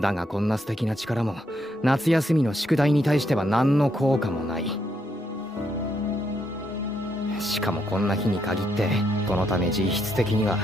だがこんな素敵な力も夏休みの宿題に対しては何の効果もない。しかもこんな日に限ってこのため実質的には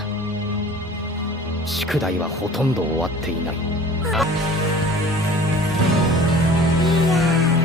宿題はほとんど終わっていない。いや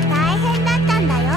大変だったんだよ。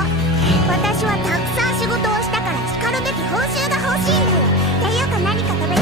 私はたくさん仕事をしたからしかるべき報酬が欲しいんだよ。っていうか何か食べ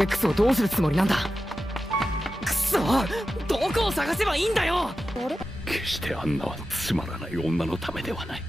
デックスをどうするつもりなんだ？くそどこを探せばいいんだよ！決してあんなはつまらない女のためではない。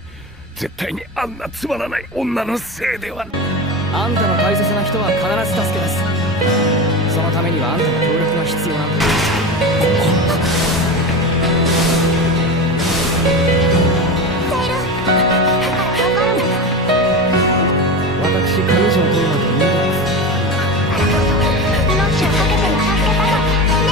絶対にあんなつまらない女のせいではない。あんたの大切な人は必ず助け出す。そのためにはあんたの協力が必要なんだ